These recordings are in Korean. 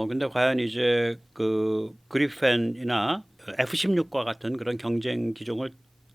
어 근데 과연 이제 그 그리펜이나 F-16과 같은 그런 경쟁 기종을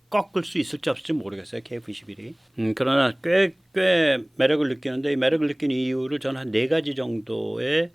꺾을 수 있을지 없을지 모르겠어요. KF-21이. 음, 그러나 꽤 꽤 매력을 느끼는데 이 매력을 느끼는 이유를 저는 한 네 가지 정도의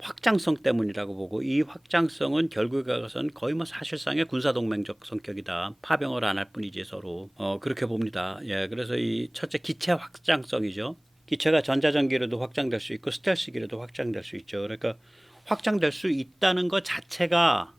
확장성 때문이라고 보고 이 확장성은 결국에 가서는 거의 뭐 사실상의 군사 동맹적 성격이다. 파병을 안 할 뿐이지 서로 어, 그렇게 봅니다. 예, 그래서 이 첫째 기체 확장성이죠. 기체가 전자전기로도 확장될 수 있고 스텔스기로도 확장될 수 있죠. 그러니까 확장될 수 있다는 것 자체가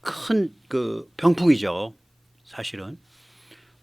큰 그 병풍이죠. 사실은.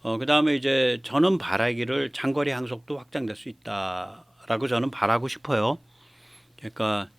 어, 그 다음에 이제 저는 바라기를 장거리 항속도 확장될 수 있다라고 저는 바라고 싶어요. 그러니까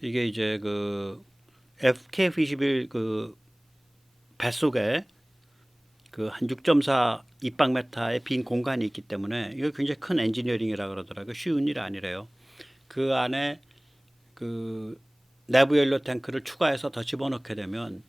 이게 이제 그 FKF-21 그 뱃속에 그 한 6.4 입방메타의 빈 공간이 있기 때문에 이거 굉장히 큰 엔지니어링이라 그러더라고요. 쉬운 일이 아니래요. 그 안에 그 내부 연료 탱크를 추가해서 더 집어넣게 되면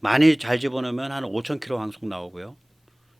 많이 잘 집어넣으면 한 5,000km 항속 나오고요.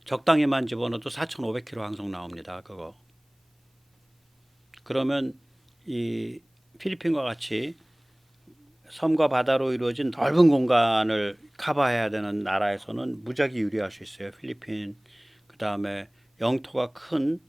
적당히만 집어넣어도 4,500km 항속 나옵니다. 그거. 그러면 이 필리핀과 같이 섬과 바다로 이루어진 넓은 공간을 커버해야 되는 나라에서는 무지하게 유리할 수 있어요. 필리핀 그 다음에 영토가 큰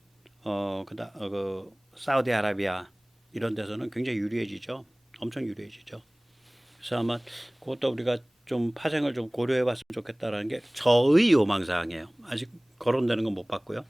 어, 그다 어, 그 사우디아라비아 이런 데서는 굉장히 유리해지죠. 엄청 유리해지죠. 그래서 아마 그것도 우리가 좀 파생을 좀 고려해 봤으면 좋겠다라는 게 저의 요망 사항이에요. 아직 거론되는 건 못 봤고요.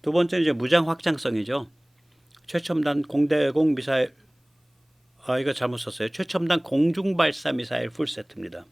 두 번째는 이제 무장 확장성이죠. 최첨단 공대공 미사일 아 이거 잘못 썼어요. 최첨단 공중 발사 미사일 풀 세트입니다.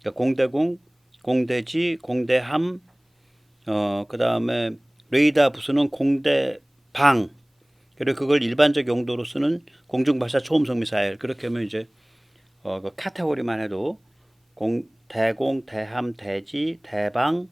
그러니까 공대공, 공대지, 공대함, 어 그다음에 레이더 부수는 공대방 그리고 그걸 일반적 용도로 쓰는 공중 발사 초음속 미사일 그렇게 하면 이제 어, 그 카테고리만 해도 공, 대공, 대함, 대지, 대방,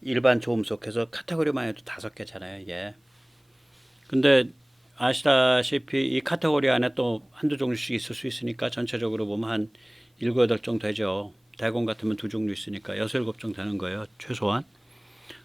일반 조음속 해서 카테고리만 해도 다섯 개잖아요. 이게. 근데 아시다시피 이 카테고리 안에 또 한두 종류씩 있을 수 있으니까 전체적으로 보면 한 일곱 여덟 정도 되죠. 대공 같으면 두 종류 있으니까 여섯 일곱 정도 되는 거예요. 최소한.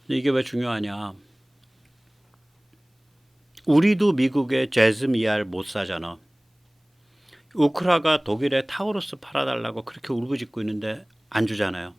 근데 이게 왜 중요하냐. 우리도 미국의 ER 못 사잖아. 우크라가 독일에 타우루스 팔아달라고 그렇게 울부짖고 있는데 안 주잖아요.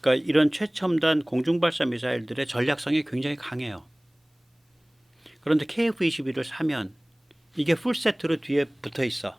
그러니까 이런 최첨단 공중발사 미사일들의 전략성이 굉장히 강해요. 그런데 KF-21을 사면 이게 풀세트로 뒤에 붙어 있어.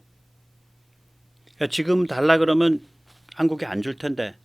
그러니까 지금 달라 그러면 한국이 안줄 텐데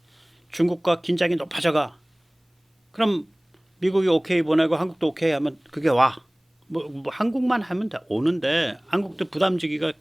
중국과 긴장이 높아져가. 그럼 미국이 오케이 보내고 한국도 오케이 하면 그게 와. 뭐, 뭐 한국만 하면 다 오는데 한국도 부담지기가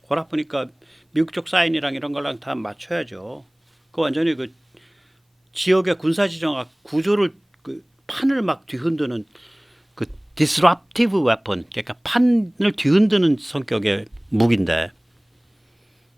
골 아프니까 미국 쪽 사인이랑 이런 거랑 다 맞춰야죠. 그 완전히 그 지역의 군사 지정학 구조를 그 판을 막 뒤흔드는 그 disruptive weapon 그러니까 판을 뒤흔드는 성격의 무기인데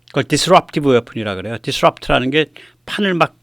그걸 disruptive weapon이라 그래요. disrupt라는 게 판을 막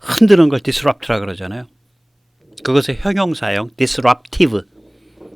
흔드는 걸 disrupt라 그러잖아요. 그것의 형용사형 disruptive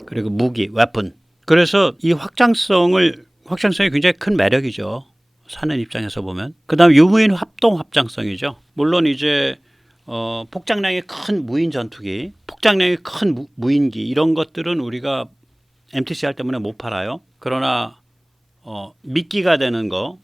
그리고 무기, 웨폰. 그래서 이 확장성을 확장성이 굉장히 큰 매력이죠. 사는 입장에서 보면. 그다음 유무인 합동 확장성이죠. 물론 이제 어, 폭장량이 큰 무인 전투기, 폭장량이 큰 무, 무인기 이런 것들은 우리가 MTCR 때문에 못 팔아요. 그러나 어, 미끼가 되는 거,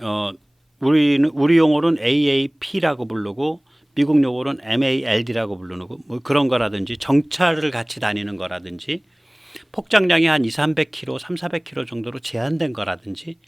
어, 우리는 우리 용어로는 AAP라고 부르고 미국 용어로는 MALD라고 부르는 거, 뭐 그런 거라든지 정찰을 같이 다니는 거라든지 폭장량이 한 2, 300kg, 3, 400kg 정도로 제한된 거라든지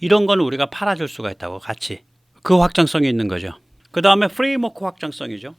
이런 거는 우리가 팔아줄 수가 있다고 같이 그 확장성이 있는 거죠. 그 다음에 프레임워크 확장성이죠.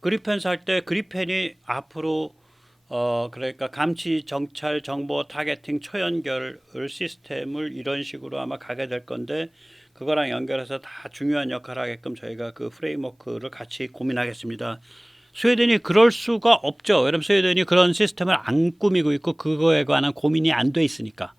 그리펜 살 때 그리펜이 앞으로 어 그러니까 감시, 정찰, 정보, 타겟팅, 초연결 시스템을 이런 식으로 아마 가게 될 건데 그거랑 연결해서 다 중요한 역할을 하게끔 저희가 그 프레임워크를 같이 고민하겠습니다. 스웨덴이 그럴 수가 없죠. 왜냐면 스웨덴이 그런 시스템을 안 꾸미고 있고 그거에 관한 고민이 안 돼 있으니까.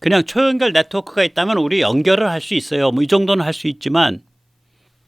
그냥 초연결 네트워크가 있다면 우리 연결을 할 수 있어요. 뭐 이 정도는 할 수 있지만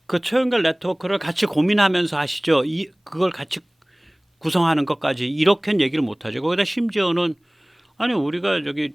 그 초연결 네트워크를 같이 고민하면서 하시죠. 이 그걸 같이 구성하는 것까지 이렇게는 얘기를 못 하죠. 거기다 심지어는 아니 우리가 저기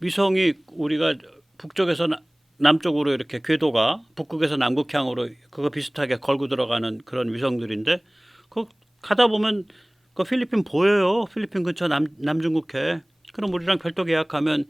위성이 우리가 북쪽에서 나, 남쪽으로 이렇게 궤도가 북극에서 남극향으로 그거 비슷하게 걸고 들어가는 그런 위성들인데 그 가다 보면 그 필리핀 보여요. 필리핀 근처 남 남중국해. 그럼 우리랑 별도 계약하면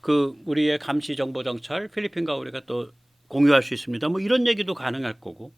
그 우리의 감시 정보 정찰 필리핀과 우리가 또 공유할 수 있습니다. 뭐 이런 얘기도 가능할 거고.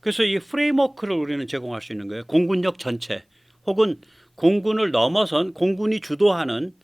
그래서 이 프레임워크를 우리는 제공할 수 있는 거예요. 공군력 전체 혹은 공군을 넘어선 공군이 주도하는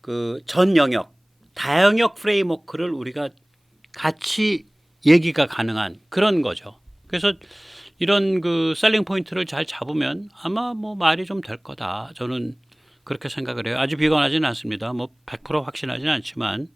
그 전 영역 다영역 프레임워크를 우리가 같이 얘기가 가능한 그런 거죠. 그래서 이런 그 셀링 포인트를 잘 잡으면 아마 뭐 말이 좀 될 거다. 저는 그렇게 생각을 해요. 아주 비관하지는 않습니다. 뭐 100% 확신하지는 않지만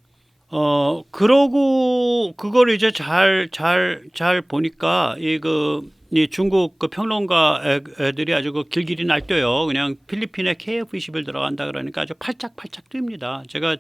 어 그러고 그걸 이제 잘 잘 잘 보니까 이그 이 중국 그 평론가 애, 애들이 아주 그 길길이 날뛰어요. 그냥 필리핀에 KF-21 들어간다 그러니까 아주 팔짝팔짝 뜁니다. 제가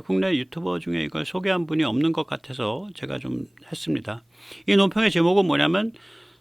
국내 유튜버 중에 이걸 소개한 분이 없는 것 같아서 제가 좀 했습니다. 이 논평의 제목은 뭐냐면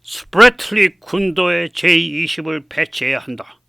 스프레틀리 군도의 J-20을 배치해야 한다.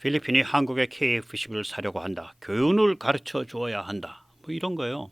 필리핀이 한국의 KF-21을 사려고 한다. 교훈을 가르쳐 주어야 한다. 뭐 이런 거예요.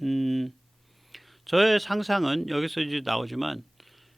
음, 저의 상상은 여기서 이제 나오지만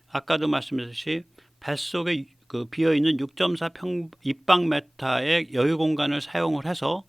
아까도 말씀드렸듯이 뱃속에 그 비어 있는 6.4 평 입방 메타의 여유 공간을 사용을 해서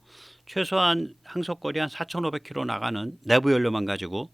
최소한 항속거리 한 4,500km 나가는 내부 연료만 가지고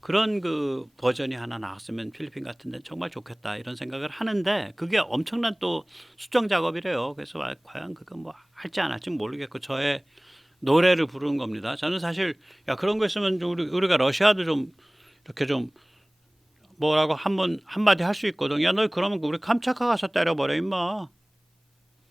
그런 그 버전이 하나 나왔으면 필리핀 같은 데는 정말 좋겠다 이런 생각을 하는데 그게 엄청난 또 수정 작업이래요. 그래서 아, 과연 그거 뭐 할지 안 할지 모르겠고 저의 노래를 부르는 겁니다. 저는 사실 야 그런 거 있으면 좀 우리, 우리가 러시아도 좀 이렇게 좀 뭐라고 한번 한마디 할 수 있거든. 야 너 그러면 우리 캄차카 가서 때려버려 임마.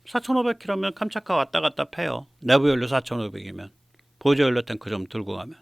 4,500km면 캄차카 왔다 갔다 패요. 내부 연료 4,500이면 보조 연료 탱크 좀 들고 가면.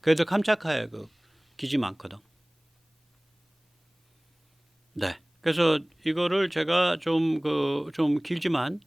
그래도 캄차카에 그 기지 많거든. 네. 그래서 이거를 제가 좀 그 좀 길지만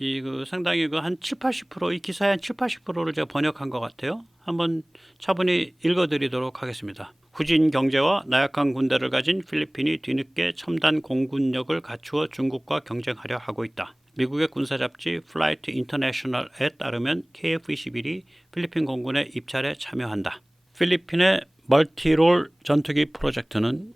이 그 상당히 그 한 7, 80%이 기사의 한 7, 80%를 제가 번역한 것 같아요. 한번 차분히 읽어드리도록 하겠습니다. 후진 경제와 나약한 군대를 가진 필리핀이 뒤늦게 첨단 공군력을 갖추어 중국과 경쟁하려 하고 있다. 미국의 군사 잡지 플라이트 인터내셔널에 따르면 KF-21이 필리핀 공군의 입찰에 참여한다. 필리핀의 멀티롤 전투기 프로젝트는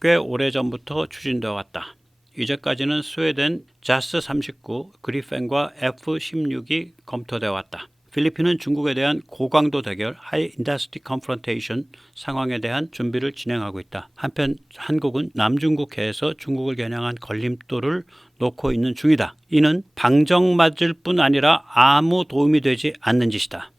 꽤 오래전부터 추진되어 왔다. 이제까지는 스웨덴 자스 39 그리펜과 F-16이 검토되어 왔다. 필리핀은 중국에 대한 고강도 대결 하이 인더스티 컨프런테이션 상황에 대한 준비를 진행하고 있다. 한편 한국은 남중국해에서 중국을 겨냥한 걸림돌을 놓고 있는 중이다. 이는 방정맞을 뿐 아니라 아무 도움이 되지 않는 짓이다.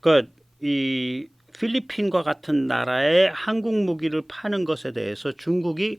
그러니까 이 필리핀과 같은 나라에 한국 무기를 파는 것에 대해서 중국이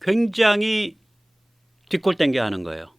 굉장히 뒷골 땡겨 하는 거예요.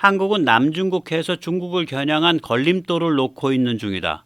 한국은 남중국해에서 중국을 겨냥한 걸림돌을 놓고 있는 중이다.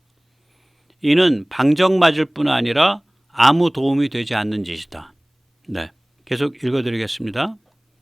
이는 방정맞을 뿐 아니라 아무 도움이 되지 않는 짓이다. 네, 계속 읽어드리겠습니다.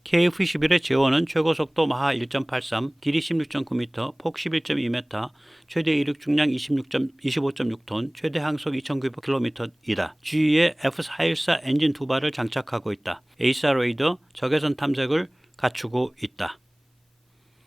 KF-21의 재원은 최고 속도 마하 1.83, 길이 16.9m, 폭 11.2m, 최대 이륙 중량 26. 25.6톤, 최대 항속 2,900km이다. 주위에 F-414 엔진 두 발을 장착하고 있다. 에이사 레이더 적외선 탐색을 갖추고 있다.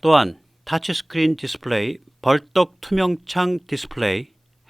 또한 타치스크린 디스플레이, 벌떡 투명창 디스플레이,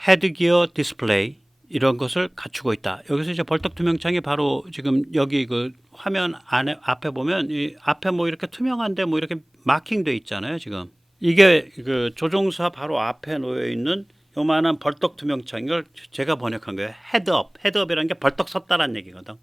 헤드기어 디스플레이 이런 것을 갖추고 있다. 여기서 이제 벌떡 투명창이 바로 지금 여기 그 화면 안에 앞에 보면 이 앞에 뭐 이렇게 투명한데 뭐 이렇게 마킹돼 있잖아요. 지금 이게 그 조종사 바로 앞에 놓여 있는 요만한 벌떡 투명창 이걸 제가 번역한 거예요. 헤드업, 헤드업이라는 게 벌떡 섰다라는 얘기거든.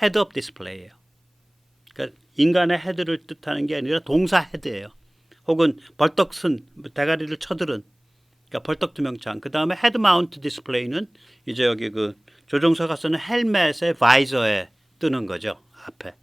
헤드업 디스플레이예요. 그러니까 인간의 헤드를 뜻하는 게 아니라 동사 헤드예요. 혹은 벌떡 쓴 대가리를 쳐들은 그러니까 벌떡 투명창. 그 다음에 헤드 마운트 디스플레이는 이제 여기 그 조종사가 쓰는 헬멧의 바이저에 뜨는 거죠. 앞에.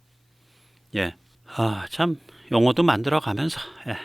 예. 아, 참 용어도 만들어 가면서. 예.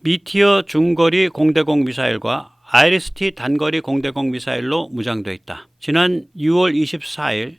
미티어 중거리 공대공 미사일과 아이리스티 단거리 공대공 미사일로 무장돼 있다. 지난 6월 24일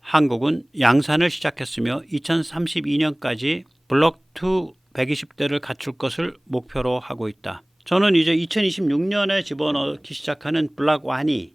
한국은 양산을 시작했으며 2032년까지 블록 2 120대를 갖출 것을 목표로 하고 있다. 저는 이제 2026년에 집어넣기 시작하는 블락 1이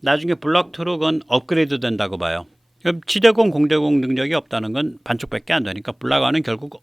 나중에 블락 2로 건 업그레이드 된다고 봐요. 지대공 공대공 능력이 없다는 건 반쪽밖에 안 되니까 블락 1은 결국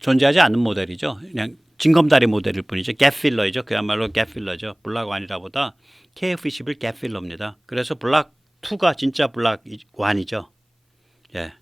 존재하지 않는 모델이죠. 그냥 징검다리 모델일 뿐이죠. 갭필러이죠. 그야말로 갭필러죠. 블락 1이라보다 KF-21 갭필러입니다. 그래서 블락 2가 진짜 블락 1이죠. 예.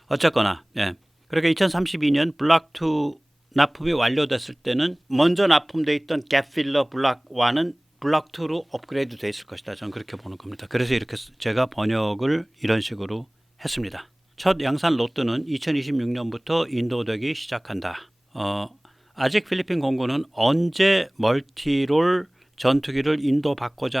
어쨌거나 예. 그러니까 2032년 블락 2 납품이 완료됐을 때는 먼저 납품돼 있던 갭필러 블락 1은 블락 2로 업그레이드 돼 있을 것이다. 저는 그렇게 보는 겁니다. 그래서 이렇게 제가 번역을 이런 식으로 했습니다. 첫 양산 로트는 2026년부터 인도되기 시작한다. 어, 아직 필리핀 공군은 언제 멀티롤 전투기를 인도받고자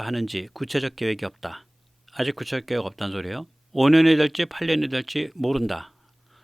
하는지 구체적 계획이 없다. 아직 구체적 계획 없다는 소리예요. 5년이 될지 8년이 될지 모른다.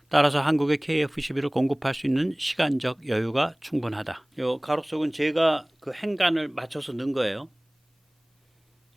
따라서 한국의 KF-21을 공급할 수 있는 시간적 여유가 충분하다. 요 가로속은 제가 그 행간을 맞춰서 넣은 거예요.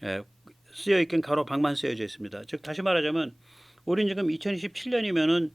예, 쓰여 있긴 가로 방만 쓰여져 있습니다. 즉 다시 말하자면 우린 지금 2027년이면은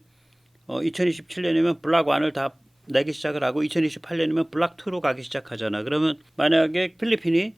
어, 2027년이면 블락 1을 다 내기 시작을 하고 2028년이면 블락 2로 가기 시작하잖아. 그러면 만약에 필리핀이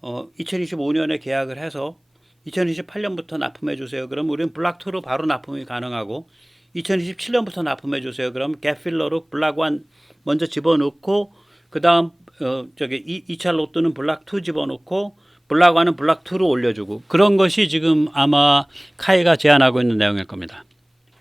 어, 2025년에 계약을 해서 2028년부터 납품해 주세요. 그럼 우리는 블락 2로 바로 납품이 가능하고 2027년부터 납품해 주세요. 그럼 갭필러로 블락 1 먼저 집어넣고 그다음 어, 저기 이, 2차 로또는 블락 2 집어넣고 블락 1은 블락 2로 올려주고 그런 것이 지금 아마 카이가 제안하고 있는 내용일 겁니다.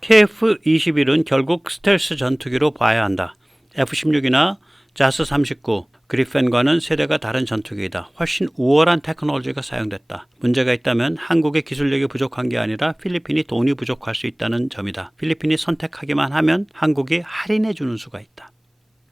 KF-21은 결국 스텔스 전투기로 봐야 한다. F-16이나 자스 39, 그리펜과는 세대가 다른 전투기이다. 훨씬 우월한 테크놀로지가 사용됐다. 문제가 있다면 한국의 기술력이 부족한 게 아니라 필리핀이 돈이 부족할 수 있다는 점이다. 필리핀이 선택하기만 하면 한국이 할인해 주는 수가 있다.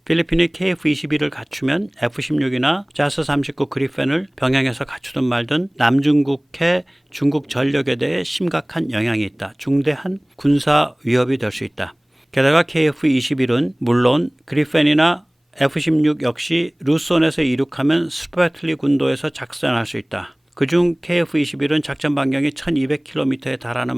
필리핀이 KF-21을 갖추면 F-16이나 자스 39 그리펜을 병행해서 갖추든 말든 남중국해 중국 전력에 대해 심각한 영향이 있다. 중대한 군사 위협이 될 수 있다. 게다가 KF-21은 물론 그리펜이나 F-16 역시 루손에서 이륙하면 스파틀리 군도에서 작전할 수 있다. 그중 KF-21은 작전 반경이 1200km에 달하는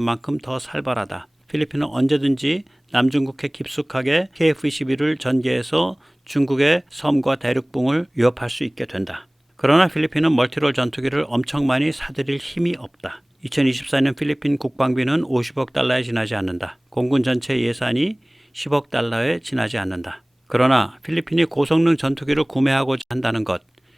만큼 더 살벌하다. 필리핀은 언제든지 남중국해 깊숙하게 KF-21을 전개해서 중국의 섬과 대륙붕을 위협할 수 있게 된다. 그러나 필리핀은 멀티롤 전투기를 엄청 많이 사들일 힘이 없다. 2024년 필리핀 국방비는 50억 달러에 지나지 않는다. 공군 전체 예산이 10억 달러에 지나지 않는다. 그러나 필리핀이 고성능 전투기를 구매하고자 한다는 것,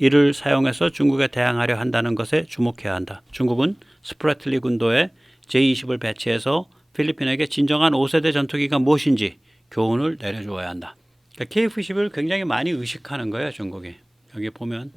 이를 사용해서 중국에 대항하려 한다는 것에 주목해야 한다. 중국은 스프라틀리 군도에 제20을 배치해서 필리핀에게 진정한 5세대 전투기가 무엇인지 교훈을 내려주어야 한다. 그러니까 KF-21을 굉장히 많이 의식하는 거예요, 중국이. 여기 보면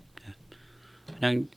그냥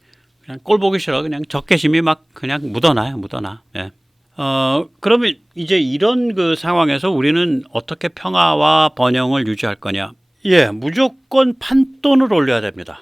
그냥 꼴 보기 싫어. 그냥 적개심이 막 그냥 묻어나요, 묻어나. 예. 어, 그러면 이제 이런 그 상황에서 우리는 어떻게 평화와 번영을 유지할 거냐? 예, 무조건 판돈을 올려야 됩니다.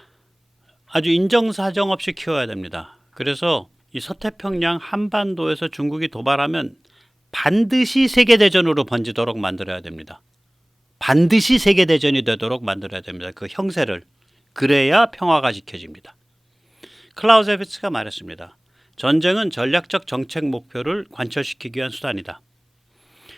아주 인정사정 없이 키워야 됩니다. 그래서 이 서태평양 한반도에서 중국이 도발하면 반드시 세계대전으로 번지도록 만들어야 됩니다. 반드시 세계대전이 되도록 만들어야 됩니다. 그 형세를. 그래야 평화가 지켜집니다. 클라우제비츠가 말했습니다. 전쟁은 전략적 정책 목표를 관철시키기 위한 수단이다.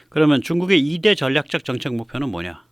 그러면 중국의 2대 전략적 정책 목표는 뭐냐?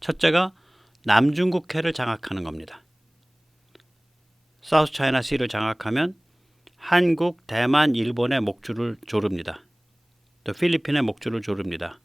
첫째가 남중국해를 장악하는 겁니다. 사우스 차이나 시를 장악하면 한국, 대만, 일본의 목줄을 조릅니다. 또 필리핀의 목줄을 조릅니다.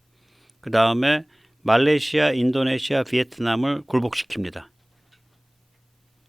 그 다음에 말레이시아, 인도네시아, 비에트남을 굴복시킵니다.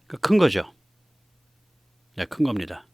그큰 거죠. 네, 큰 겁니다.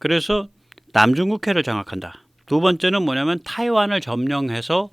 그래서 남중국해를 장악한다. 두 번째는 뭐냐면 타이완을 점령해서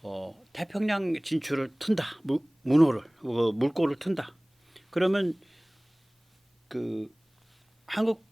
어, 태평양 진출을 튼다. 물, 문호를 어, 물꼬를 튼다. 그러면 그 한국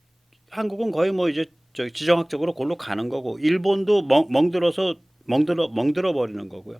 한국은 거의 뭐 이제 저 지정학적으로 골로 가는 거고 일본도 멍, 멍들어서 멍들어 멍들어 버리는 거고요.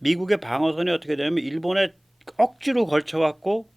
미국의 방어선이 어떻게 되냐면 일본에 억지로 걸쳐 갖고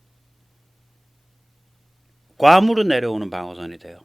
괌으로 내려오는 방어선이 돼요.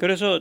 그래서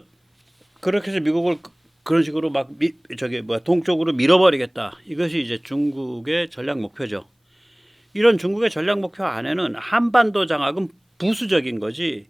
그렇게 해서 미국을 그- 그런 식으로 막 미, 저기 뭐 동쪽으로 밀어버리겠다. 이것이 이제 중국의 전략 목표죠. 이런 중국의 전략 목표 안에는 한반도 장악은 부수적인 거지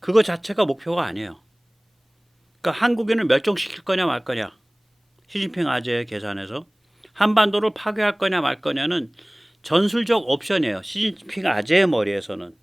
그거 자체가 목표가 아니에요. 그러니까 한국인을 멸종시킬 거냐 말 거냐 시진핑 아재의 계산에서 한반도를 파괴할 거냐 말 거냐는 전술적 옵션이에요. 시진핑 아재의 머리에서는.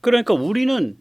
그러니까 우리는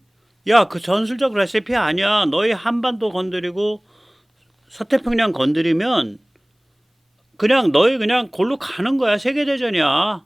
야 그 전술적 레시피 아니야. 너희 한반도 건드리고 서태평양 건드리면 그냥 너희 그냥 골로 가는 거야. 세계대전이야.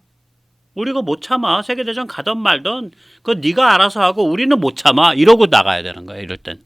우리가 못 참아. 세계대전 가던 말던 그거 네가 알아서 하고 우리는 못 참아. 이러고 나가야 되는 거야. 이럴 땐.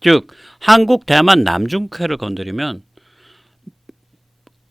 즉 한국, 대만, 남중국해를 건드리면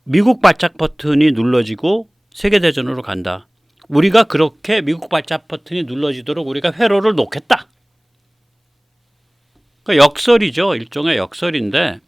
미국 발작 버튼이 눌러지고 세계 대전으로 간다. 우리가 그렇게 미국 발작 버튼이 눌러지도록 우리가 회로를 놓겠다. 그 역설이죠. 일종의 역설인데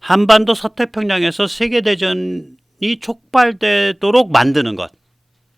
한반도 서태평양에서 세계 대전이 촉발되도록 만드는 것,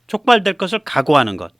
촉발될 것을 각오하는 것,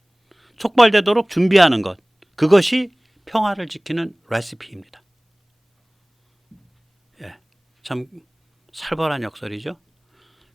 촉발되도록 준비하는 것, 그것이 평화를 지키는 레시피입니다. 예, 참 살벌한 역설이죠.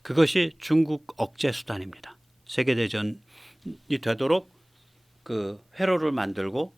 그것이 중국 억제 수단입니다. 세계 대전이 되도록 그 회로를 만들고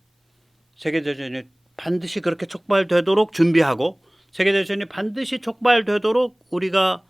세계 대전이 반드시 그렇게 촉발되도록 준비하고 세계 대전이 반드시 촉발되도록 우리가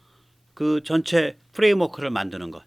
그 전체 프레임워크를 만드는 것.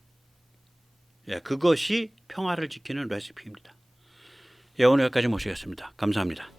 예, 그것이 평화를 지키는 레시피입니다. 예, 오늘 여기까지 모시겠습니다. 감사합니다.